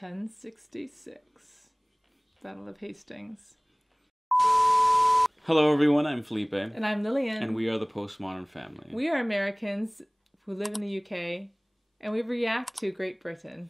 1066. Battle of Hastings. Hello, everyone. I'm Felipe, And I'm Lillian. and we are the Postmodern Family. We are Americans who live in the UK and we react to Great Britain.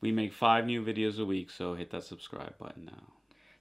We make five new videos a week, so hit that subscribe button now.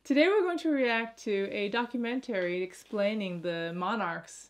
Today we're going to react to a documentary explaining the monarchs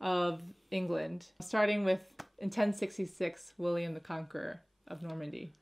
of England, starting with in 1066 William the Conqueror of Normandy.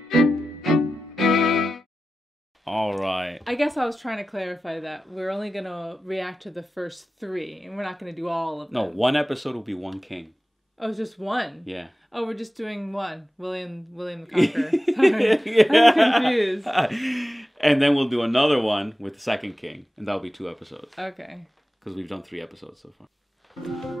I guess I was trying to clarify that we're only going to react to the first three and we're not going to do all of them. No, one episode will be one king. Oh, it's just one. Yeah. Oh, we're just doing one. William William the Conqueror. Sorry. I'm confused. and then we'll do another one with the second king, and that'll be two episodes Okay. because we've done three episodes so far.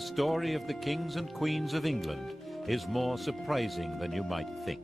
The story of the kings and queens of England is more surprising than you might think.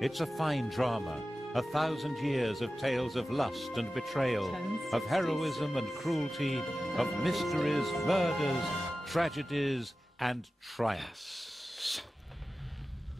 It's a fine drama, a thousand years of tales of lust and betrayal, of heroism and cruelty, of mysteries, murders, tragedies, and triumphs.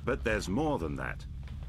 But there's more than that.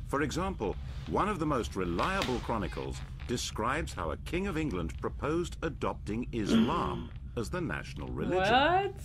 For example, one of the most reliable chronicles describes how a king of England proposed adopting Islam as the national religion. What?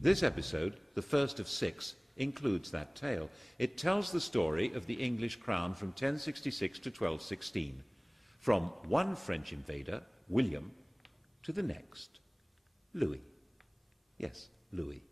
This episode, the first of six, includes that tale. It tells the story of the English crown from 1066 to 1216, from one French invader, William, to the next, Louis. Yes, Louis.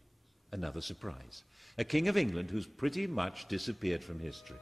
Another surprise. A king of England who's pretty much disappeared from history.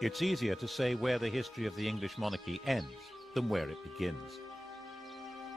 It's easier to say where the history of the English monarchy ends than where it begins.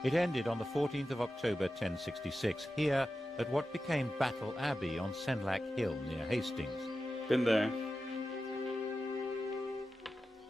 It ended on the 14th of October 1066, here at what became Battle Abbey on Senlac Hill near Hastings. Been there.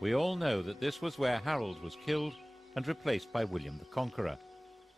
We all know that this was where Harold was killed and replaced by William the Conqueror.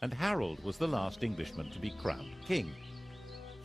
And Harold was the last Englishman to be crowned king.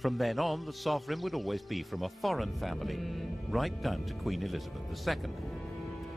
From then on, the sovereign would always be from a foreign family, right down to Queen Elizabeth II.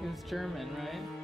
He was German, right?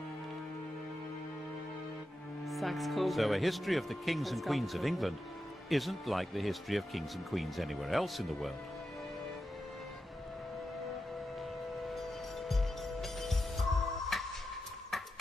Saxe Coburg. So a history of the kings and queens of England isn't like the history of kings and queens anywhere else in the world.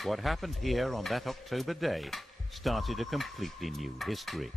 What happened here on that October day started a completely new history,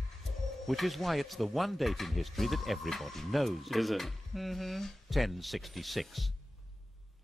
which is why it's the one date in history that everybody knows, Is it? Mm-hmm. 1066.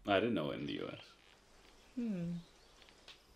I didn't know it in the U.S.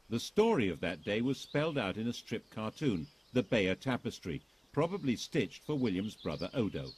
The story of that day was spelled out in a strip cartoon, the Bayeux Tapestry, probably stitched for William's brother Odo.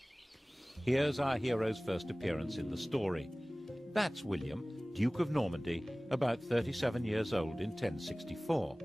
Here's our hero's first appearance in the story. That's William, Duke of Normandy, about 37 years old in 1064.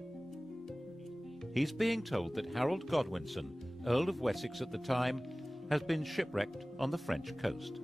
He's being told that Harold Godwinson, Earl of Wessex at the time, has been shipwrecked on the French coast.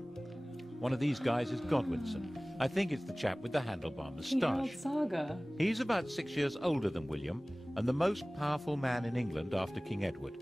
One of these guys is Godwinson. I think it's the chap with the handlebar moustache. Saga. He's about six years older than William and the most powerful man in England after King Edward.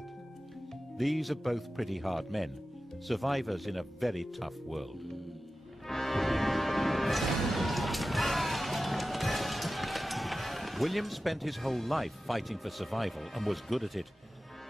These are both pretty hard men, survivors in a very tough world. William spent his whole life fighting for survival and was good at it.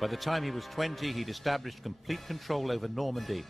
By the time he was 20, he'd established complete control over Normandy.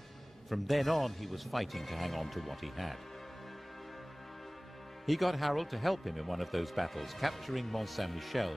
From then on, he was fighting to hang on to what he had. He got Harold to help him in one of those battles, capturing Mont Saint Michel.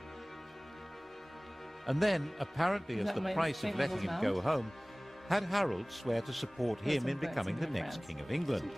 And then, apparently as That the might- price of letting him Michael's go home, had Harold swear to support That's him in in becoming the next France. King of England,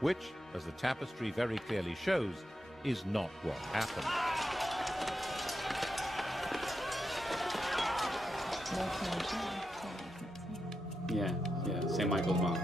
which, as the tapestry very clearly shows, is not what happened. Yeah, yeah. St. Michael's Mount.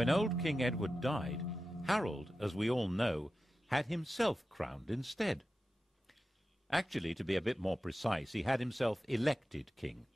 When old King Edward died, Harold, as we all know, had himself crowned instead. Actually, to be a bit more precise, he had himself elected king.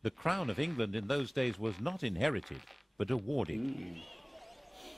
The crown of England in those days was not inherited, but awarded. Mm.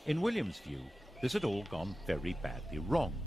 In William's view, this had all gone very badly wrong,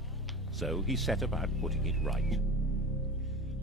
so he set about putting it right.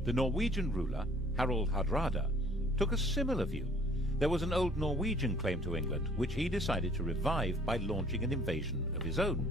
The Norwegian ruler, Harald Hardrada, took a similar view. There was an old Norwegian claim to England, which he decided to revive by launching an invasion of his own.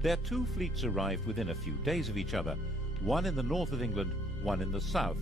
Their two fleets arrived within a few days of each other, one in the north of England, one in the south.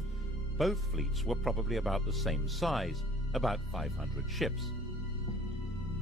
Both fleets were probably about the same size, about 500 ships.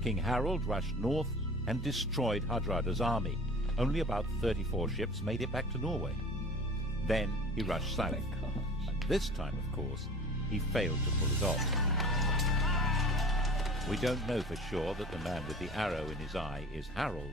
King Harold rushed north and destroyed Hardrada's army. Only about 34 ships made it back to Norway. Then he rushed south. Oh and this time, of course, he failed to pull it off. We don't know for sure that the man with the arrow in his eye is Harold,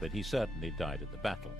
but he certainly died at the battle.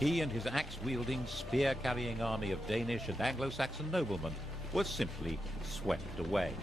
He and his axe-wielding, spear-carrying army of Danish and Anglo-Saxon noblemen were simply swept away.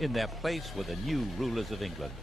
In their place were the new rulers of England,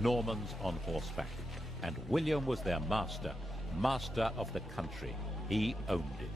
Normans on horseback. And William was their master, master of the country. He owned it.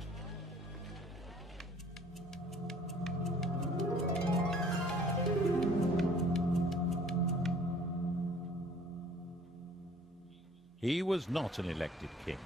He was not an elected king.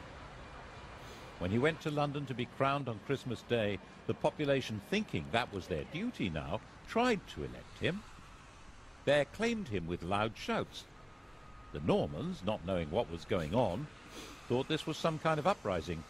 When he went to London to be crowned on Christmas Day, the population, thinking that was their duty now, tried to elect him. They acclaimed him with loud shouts. The Normans, not knowing what was going on, thought this was some kind of uprising.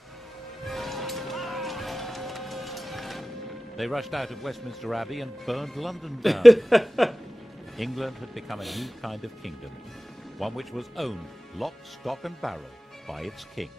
They rushed out of Westminster Abbey and burned London down. England had become a new kind of kingdom, one which was owned lock, stock and barrel by its king.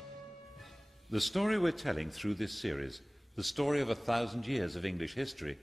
The story we're telling through this series, the story of a thousand years of English history,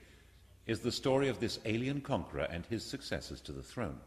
is the story of this alien conqueror and his successors to the throne.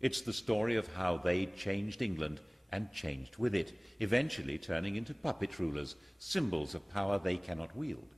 It's the story of how they changed England and changed with it, eventually turning into puppet rulers, symbols of power they cannot wield.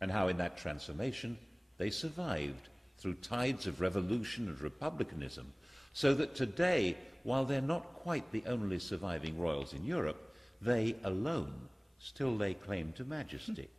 And how in that transformation they survived through tides of revolution and republicanism, so that today, while they're not quite the only surviving royals in Europe, they alone still lay claim to majesty.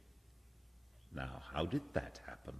Hmm. Now, how did that happen?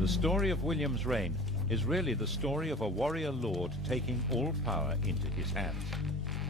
The story of William's reign is really the story of a warrior lord taking all power into his hands.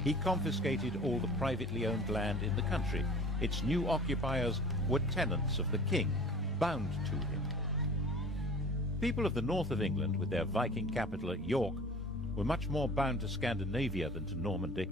He confiscated all the privately owned land in the country. Its new occupiers were tenants of the king, bound to him. People of the north of England, with their Viking capital at York, were much more bound to Scandinavia than to Normandy.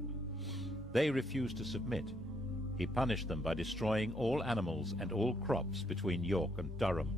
They refused to submit. He punished them by destroying all animals and all crops between York and Durham,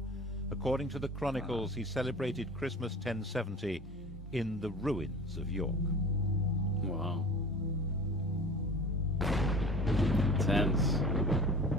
According to the chronicles, he celebrated Christmas 1070 in the ruins of York. Wow. Tense.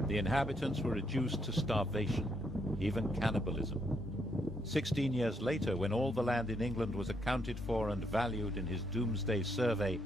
The inhabitants were reduced to starvation, even cannibalism. Sixteen years later, when all the land in England was accounted for and valued in his Domesday survey,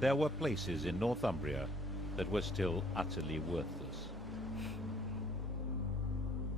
there were places in Northumbria that were still utterly worthless.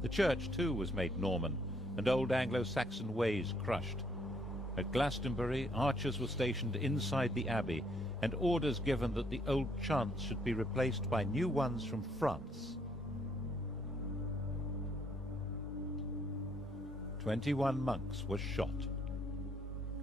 The church, too, was made Norman, and old Anglo-Saxon ways crushed. At Glastonbury, archers were stationed inside the abbey, and orders given that the old chants should be replaced by new ones from France. Twenty-one monks were shot.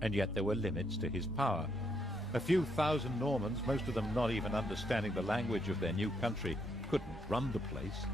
And yet there were limits to his power. A few thousand Normans, most of them not even understanding the language of their new country, couldn't run the place.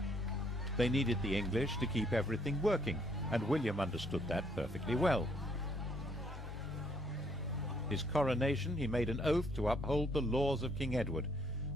They needed the English to keep everything working, and William understood that perfectly well. His coronation, he made an oath to uphold the laws of King Edward,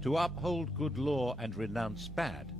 to uphold good law and renounce bad.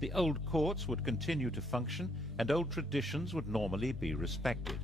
The old courts would continue to function, and old traditions would normally be respected.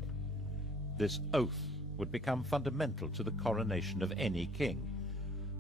This oath would become fundamental to the coronation of any king.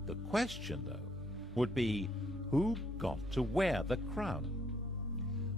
The question, though, would be who got to wear the crown?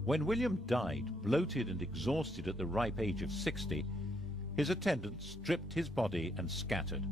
When William died, bloated and exhausted at the ripe age of 60, his attendants stripped his body and scattered.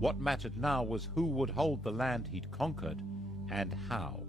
What mattered now was who would hold the land he'd conquered, and how.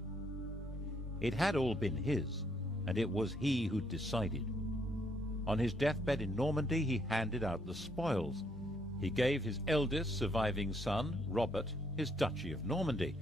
It had all been his, and it was he who'd decided. On his deathbed in Normandy, he handed out the spoils. He gave his eldest surviving son, Robert, his duchy of Normandy,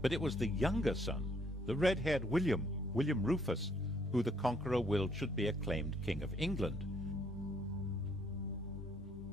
but it was the younger son, the red-haired William, William Rufus, who the conqueror willed should be acclaimed King of England.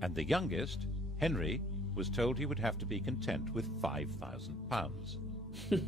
And the youngest, Henry, was told he would have to be content with £5,000.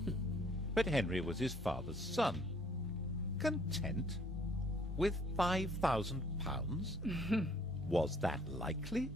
but Henry was his father's son. Content with £5,000? was that likely?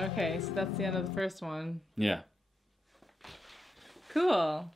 Okay, so that's the end of the first one. Yeah. Cool.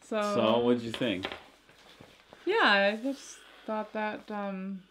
So, So, what'd you think? Yeah, I just thought that um,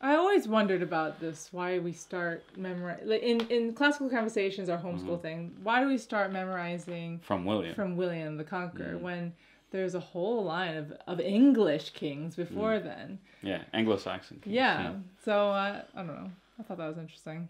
I always wondered about this. Why we start memorizing like in in classical conversations, our homeschool Mm-hmm. thing. Why do we start memorizing From William. from William the Conqueror Mm. when there's a whole line of, of English kings before Mm. then? yeah, Anglo-Saxon. kings, Yeah. So uh, I don't know. I thought that was interesting.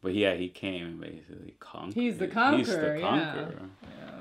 But yeah, he came and basically conquered. He's the He's conqueror, yeah. conqueror. Yeah.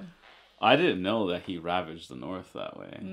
I didn't know that he ravaged the north that way. That's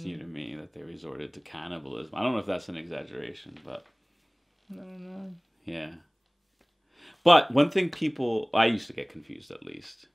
Mm. new to hmm. me that they resorted to cannibalism. I don't know if that's an exaggeration, but I don't know. yeah. But one thing people, I used to get confused at least.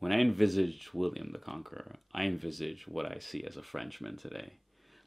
When I envisage William the Conqueror, I envisage what I see as a Frenchman today.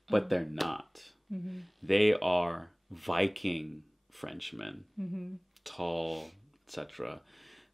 But mm-hmm. they're not. Mm-hmm. They are Viking Frenchmen, mm-hmm. tall, etc.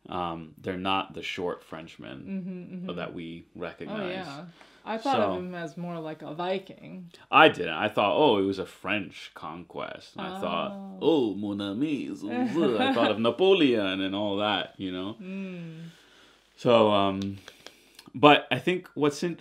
Um, they're not the short Frenchmen that we recognize. Oh yeah. I thought So- of him as more like a Viking. I didn't. I thought, oh, it was a French conquest. And I thought, oh, mon ami. I thought of Napoleon and all that, you know. So, um, but I think what's in,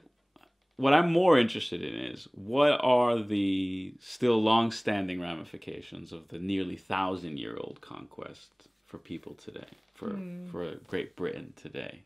what I'm more interested in is what are the still long-standing ramifications of the nearly thousand-year-old conquest for people today, for for Great Britain today.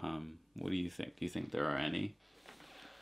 Um, what do you think? Do you think there are any?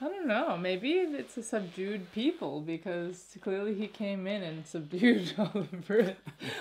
I don't know. Maybe it's a subdued people because clearly he came in and subdued all the Brit-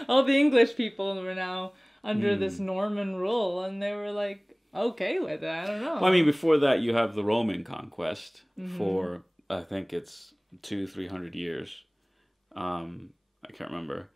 all the English people were now under Hmm. this Norman rule, and they were like okay with it. I don't know. Well, I mean, before that, you have the Roman conquest for I think it's two, three hundred years. Um, I can't remember.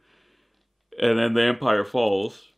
And then the empire falls,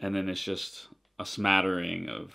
and then it's just a smattering of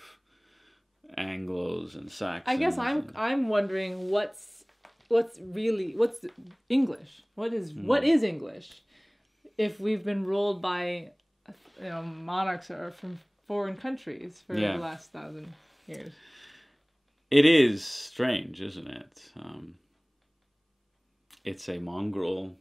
Anglos and Saxons. I guess I'm and- I'm wondering what's what's really what's English? What is what Hmm. is English? If we've been ruled by you know monarchs are from foreign countries for Yeah. the last thousand years. It is strange, isn't it? Um, it's a mongrel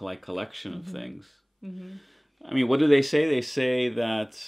like collection of things. I mean, what do they say? They say that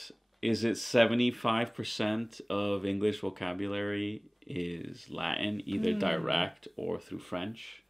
is it seventy five percent of English vocabulary is Latin, either hmm. direct or through French,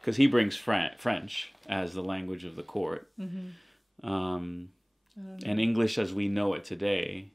because he brings Fran- French as the language of the court. Mm-hmm. Um, um, and English as we know it today,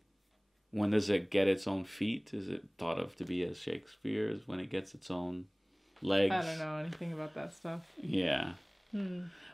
when does it get its own feet? Is it thought of to be as Shakespeare's when it gets its own legs? I don't know anything about that stuff. Yeah.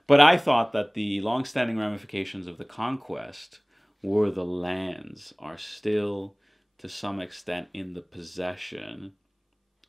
But I thought that the long-standing ramifications of the conquest were the lands are still to some extent in the possession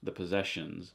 the possessions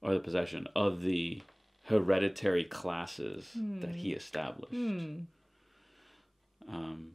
or the possession of the hereditary classes that he established. Um,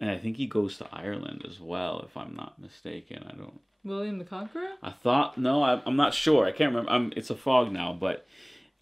and I think he goes to Ireland as well, if I'm not mistaken. I don't William the Conqueror? I thought no, I, I'm not sure. I can't remember. I'm, it's a fog now, but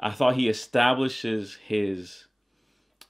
I thought he establishes his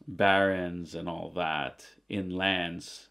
barons and all that in lands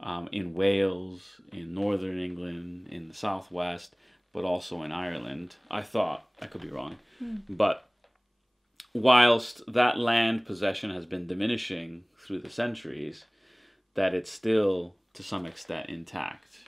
um, in Wales, in northern England, in the southwest, but also in Ireland. I thought I could be wrong, but whilst that land possession has been diminishing through the centuries, that it's still to some extent intact.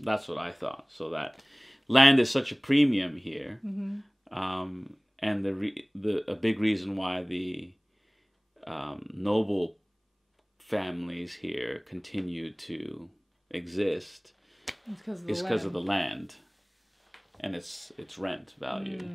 That's what I thought. So that land is such a premium here, um, and the re- the a big reason why the um, noble families here continue to exist It's because of is because of the land and its its rent value.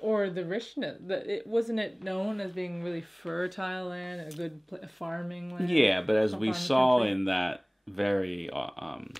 or the richness. The, it wasn't it known as being really fertile land and a good pl- farming land. Yeah, but as we saw country. in that very, uh, um,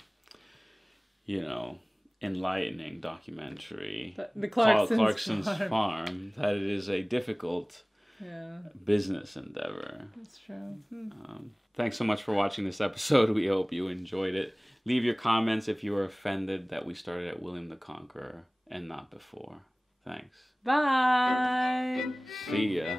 you know, enlightening documentary, The- Clarkson's Clarkson's Farm. farm. that it is a difficult Yeah, business endeavor. that's true. Hmm. Um, thanks so much for watching this episode. We hope you enjoyed it. Leave your comments if you were offended that we started at William the Conqueror and not before. Thanks. Bye. See ya.